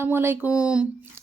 আসসালামু আলাইকুম।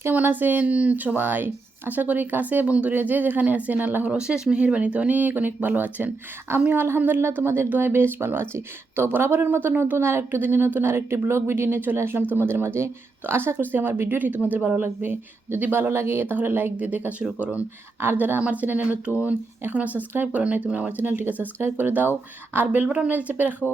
কেমন আছেন সবাই? আশা করি কাছে এবং দূরে যে যেখানে আছেন আল্লাহর অশেষ মেহরবানিতে অনেক অনেক ভালো আছেন। আমিও আলহামদুলিল্লাহ তোমাদের দোয়ায় বেশ ভালো আছি। তো বরাবরের মতো নতুন আর একটি দিনে নতুন আর একটি ব্লগ ভিডিও নিয়ে চলে আসলাম তোমাদের মাঝে। তো আশা করছি আমার ভিডিওটি তোমাদের ভালো লাগবে। যদি ভালো লাগে, তাহলে লাইক দিয়ে দেখা শুরু করুন। আর যারা আমার চ্যানেলে নতুন এখনও সাবস্ক্রাইব করো নাই, তোমরা আমার চ্যানেলটিকে সাবস্ক্রাইব করে দাও। আর বেল বাটন চেপে রাখো,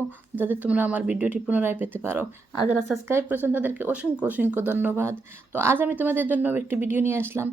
যাতে তোমরা আমার ভিডিওটি পুনরায় পেতে পারো। আর যারা সাবস্ক্রাইব করেছেন, তাদেরকে অসংখ্য অসংখ্য ধন্যবাদ। তো আজ আমি তোমাদের জন্য একটি ভিডিও নিয়ে আসলাম,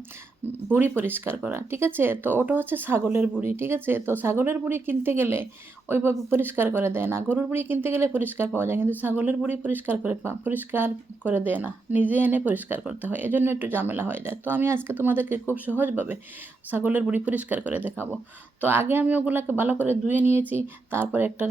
বুড়ি পরিষ্কার করা, ঠিক আছে? তো ওটা হচ্ছে ছাগলের বুড়ি, ঠিক আছে? তো ছাগলের বুড়ি কিনতে গেলে ওইভাবে পরিষ্কার করে দেয় না। গরুর বুড়ি কিনতে গেলে পরিষ্কার পাওয়া যায়, কিন্তু ছাগলের বুড়ি পরিষ্কার করে পরিষ্কার করে দেয় না। নিজে এনে পরিষ্কার করতে হয়। এজন্য একটু ঝামেলা হয়ে যায়। তো আমি আজকে তোমাদেরকে খুব সহজভাবে ছাগলের বুড়ি পরিষ্কার করে দেখাবো। তো আগে আমি ওগুলাকে ভালো করে ধুয়ে নিয়েছি, তারপর একটা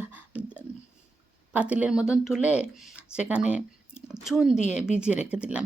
পাতিলের মতন তুলে সেখানে চুন দিয়ে ভিজিয়ে রেখে দিলাম।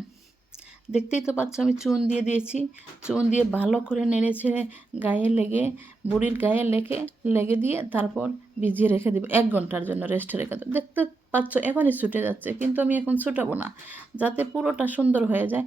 দেখতেই তো পাচ্ছ আমি চুন দিয়ে দিয়েছি। চুন দিয়ে ভালো করে নেড়ে ছেড়ে গায়ে লেগে, বুড়ির গায়ে লেগে লেগে দিয়ে তারপর ভিজিয়ে রেখে দেবো। এক ঘণ্টার জন্য রেস্টে রেখে দেবো। দেখতে পাচ্ছ, এখনই ছুটে যাচ্ছে, কিন্তু আমি এখন ছুটাবো না, যাতে পুরোটা সুন্দর হয়ে যায়,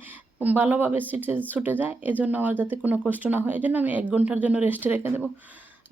ভালোভাবে ছুটে ছুটে যায়, এজন্য আমার যাতে কোনো কষ্ট না হয়, এজন্য আমি এক ঘণ্টার জন্য রেস্টে রেখে দেবো।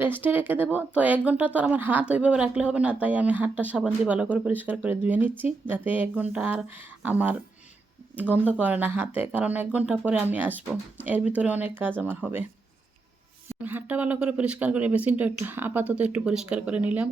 রেস্টে রেখে দেবো, তো এক ঘণ্টা তো আর আমার হাত ওইভাবে রাখলে হবে না, তাই আমি হাতটা সাবান দিয়ে ভালো করে পরিষ্কার করে ধুয়ে নিচ্ছি, যাতে এক ঘণ্টা আর আমার গন্ধ করে না হাতে, কারণ এক ঘণ্টা পরে আমি আসব, এর ভিতরে অনেক কাজ আমার হবে। হাতটা ভালো করে পরিষ্কার করে, বেসিনটা একটু আপাতত একটু পরিষ্কার করে নিলাম।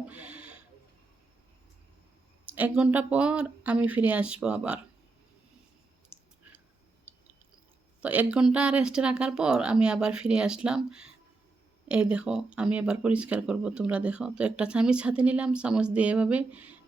এক ঘণ্টা পর আমি ফিরে আসব আবার। তো এক ঘণ্টা রেস্টে রাখার পর আমি আবার ফিরে আসলাম। এই দেখো, আমি এবার পরিষ্কার করব, তোমরা দেখো। তো একটা চামিচ হাতে নিলাম, চামচ দিয়ে এভাবে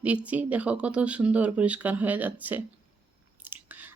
দিচ্ছি। দেখো কত সুন্দর পরিষ্কার হয়ে যাচ্ছে।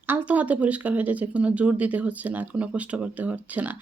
আলতো হাতে পরিষ্কার হয়ে যাচ্ছে, কোনো জোর দিতে হচ্ছে না, কোনো কষ্ট করতে হচ্ছে না।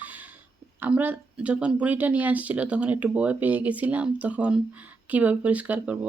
আমরা যখন বুড়িটা নিয়ে আসছিল, তখন একটু বয় পেয়ে গেছিলাম, তখন কীভাবে পরিষ্কার করব।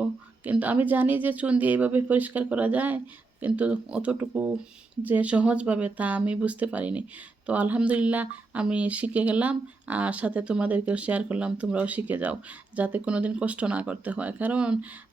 কিন্তু আমি জানি যে চুন দিয়ে এইভাবে পরিষ্কার করা যায়, কিন্তু অতটুকু যে সহজভাবে তা আমি বুঝতে পারিনি। তো আলহামদুলিল্লাহ আমি শিখে গেলাম, আর সাথে তোমাদেরকেও শেয়ার করলাম, তোমরাও শিখে যাও, যাতে কোনো দিন কষ্ট না করতে হয়। কারণ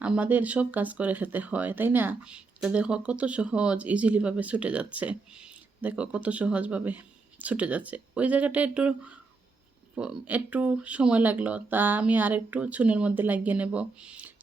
আমাদের সব কাজ করে খেতে হয়, তাই না? তো দেখো কত সহজ ইজিলিভাবে ছুটে যাচ্ছে। দেখো কত সহজভাবে ছুটে যাচ্ছে। ওই জায়গাটা একটু একটু সময় লাগল, তা আমি আর একটু চুনের মধ্যে লাগিয়ে নেব।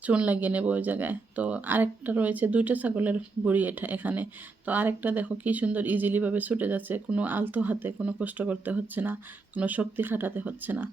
চুন লাগিয়ে নেব ওই জায়গায়। তো আরেকটা রয়েছে দুইটা ছাগলের বুড়ি এটা এখানে। তো আরেকটা দেখো কি সুন্দর ইজিলিভাবে ছুটে যাচ্ছে। কোনো আলতো হাতে কোনো কষ্ট করতে হচ্ছে না, কোনো শক্তি খাটাতে হচ্ছে না।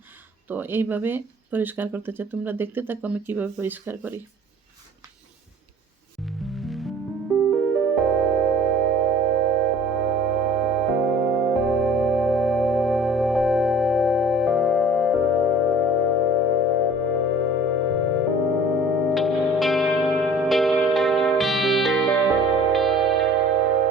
তো এইভাবে পরিষ্কার করতে চাই। তোমরা দেখতে থাকো আমি কীভাবে পরিষ্কার করি।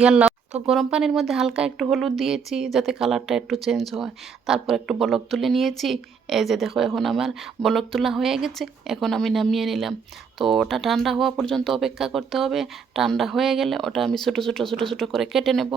ইয়াল্লা তো গরম পানির মধ্যে হালকা একটু হলুদ দিয়েছি যাতে কালারটা একটু চেঞ্জ হয়। তারপর একটু বলক তুলে নিয়েছি। এই যে দেখো, এখন আমার বলক তোলা হয়ে গেছে, এখন আমি নামিয়ে নিলাম। তো ওটা ঠান্ডা হওয়া পর্যন্ত অপেক্ষা করতে হবে। ঠান্ডা হয়ে গেলে ওটা আমি ছোটো ছোটো ছোটো ছোটো করে কেটে নেব।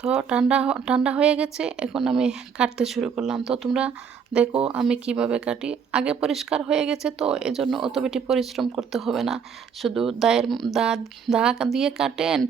তো ঠান্ডা ঠান্ডা হয়ে গেছে, এখন আমি কাটতে শুরু করলাম। তো তোমরা দেখো আমি কীভাবে কাটি। আগে পরিষ্কার হয়ে গেছে তো, এজন্য অত বেশি পরিশ্রম করতে হবে না। শুধু দায়ের, দা দা দিয়ে কাটেন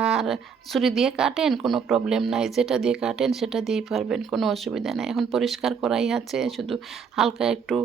আর ছুরি দিয়ে কাটেন, কোনো প্রবলেম নাই। যেটা দিয়ে কাটেন সেটা দিয়েই পারবেন, কোনো অসুবিধা নাই। এখন পরিষ্কার করাই আছে, শুধু হালকা একটু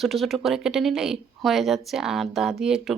ছোটো ছোটো করে কেটে নিলেই হয়ে যাচ্ছে। আর দা দিয়ে একটু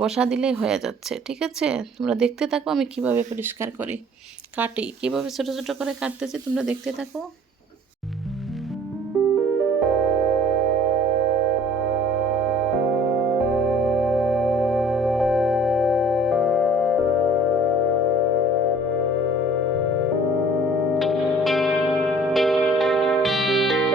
বসা দিলেই হয়ে যাচ্ছে, ঠিক আছে? তোমরা দেখতে থাকো আমি কীভাবে পরিষ্কার করি, কাটি। কীভাবে ছোটো ছোটো করে কাটতেছি তোমরা দেখতে থাকো।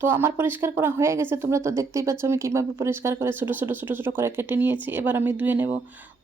তো আমার পরিষ্কার করা হয়ে গেছে। তোমরা তো দেখতেই পাচ্ছ আমি কীভাবে পরিষ্কার করে ছোটো ছোটো ছোটো ছোটো করে কেটে নিয়েছি। এবার আমি ধুয়ে নেব।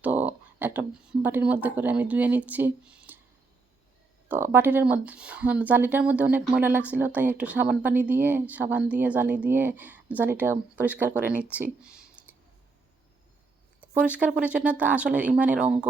তো একটা বাটির মধ্যে করে আমি ধুয়ে নিচ্ছি। তো বাটিটার মধ্যে, জালিটার মধ্যে অনেক ময়লা লাগছিল, তাই একটু সাবান পানি দিয়ে, সাবান দিয়ে, জালি দিয়ে জালিটা পরিষ্কার করে নিচ্ছি। পরিষ্কার পরিচ্ছন্নতা আসলে ইমানের অঙ্গ।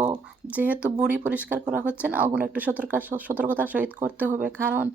যেহেতু বুড়ি পরিষ্কার করা হচ্ছে না, ওগুলো একটু সতর্ক সতর্কতার সহিত করতে হবে। কারণ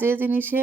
যে জিনিসে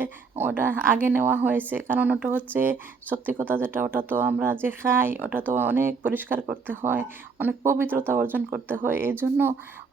ওটা আগে নেওয়া হয়েছে, কারণ ওটা হচ্ছে সত্যি কথা যেটা, ওটা তো আমরা যে খাই, ওটা তো অনেক পরিষ্কার করতে হয়, অনেক পবিত্রতা অর্জন করতে হয়। এই জন্য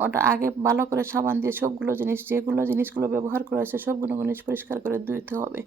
ওটা আগে ভালো করে সাবান দিয়ে সবগুলো জিনিস, যেগুলো জিনিসগুলো ব্যবহার করা হয়েছে, সবগুলো জিনিস পরিষ্কার করে ধুইতে হবে।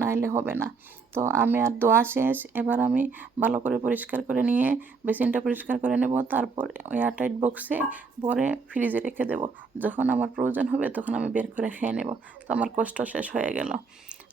নাইলে হবে না। তো আমি আর দোয়া শেষ। এবার আমি ভালো করে পরিষ্কার করে নিয়ে বেসিনটা পরিষ্কার করে নেব। তারপর এয়ারটাইট বক্সে ভরে ফ্রিজে রেখে দেব। যখন আমার প্রয়োজন হবে তখন আমি বের করে খেয়ে নেব। তো আমার কষ্ট শেষ হয়ে গেল।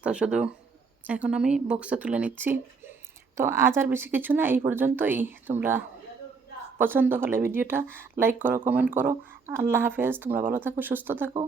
তো শুধু এখন আমি বক্সে তুলে নিচ্ছি। তো আজ আর বেশি কিছু না, এই পর্যন্তই। তোমরা পছন্দ হলে ভিডিওটা লাইক করো, কমেন্ট করো। আল্লাহ হাফেজ। তোমরা ভালো থাকো, সুস্থ থাকো।